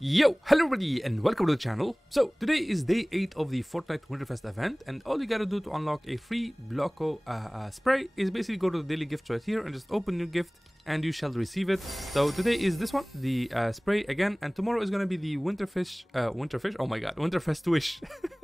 Yo, hello everybody and welcome to the channel. So today is day 8 of the Fortnite Winterfest event and all you gotta do to unlock a free Blocko uh, uh, spray is basically go to the daily gift right here and just open your gift and you shall receive it. So today is this one, the uh, spray again and tomorrow is gonna be the Winterfish, uh, Winterfish, oh my god, Winterfest Wish.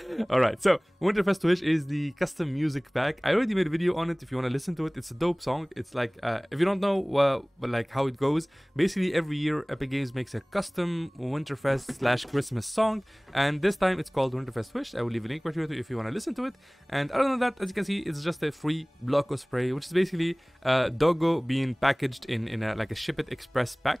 All right, so Winterfest Wish is the custom music pack. I already made a video on it. If you want to listen to it, it's a dope song. It's like uh, if you don't know uh, like how it goes, basically every year Epic Games makes a custom Winterfest slash Christmas song, and this time it's called Winterfest Wish. I will leave a link right here if you want to listen to it. And other than that, as you can see, it's just a free Blocko spray, which is basically uh, Doggo being packaged in in a, like a Ship It Express pack,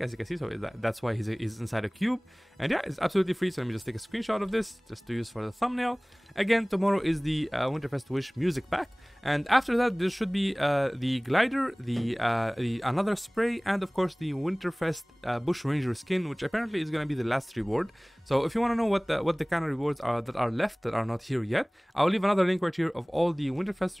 as you can see. So that, that's why he's, he's inside a cube. And yeah, it's absolutely free. So let me just take a screenshot of this just to use for the thumbnail. Again, tomorrow is the uh, Winterfest Wish music pack, and after that there should be uh, the glider, the, uh, the another spray, and of course the Winterfest uh, Bushranger skin, which apparently is going to be the last reward. So if you want to know what the what the kind of rewards are that are left that are not here yet, I'll leave another link right here of all the Winterfest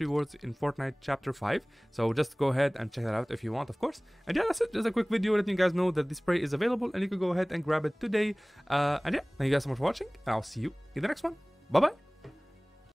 rewards in Fortnite Chapter 5. So just go ahead and check that out if you want, of course. And yeah, that's it. Just a quick video letting you guys know that this spray is available, and you can go ahead and grab it today. Uh, and yeah, thank you guys so much for watching. I'll see you in the next one. Bye bye.